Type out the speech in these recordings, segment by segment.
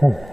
はい。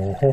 フフ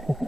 フフ。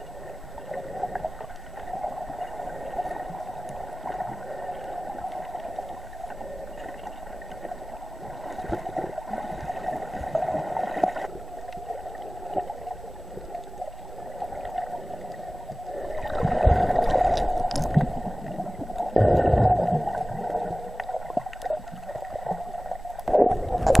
あ!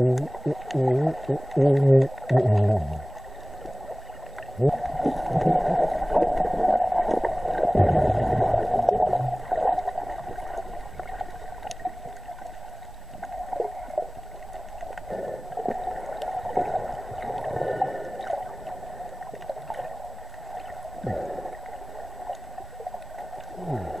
Oh.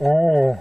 어.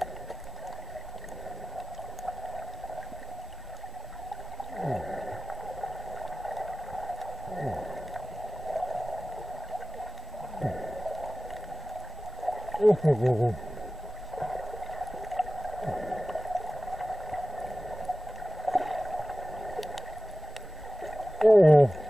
오.